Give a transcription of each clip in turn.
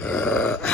Yeah.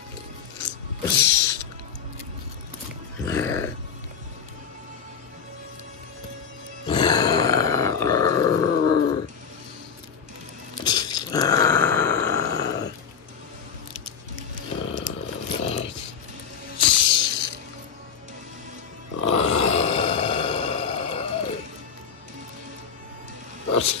Yeah.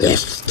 Yes.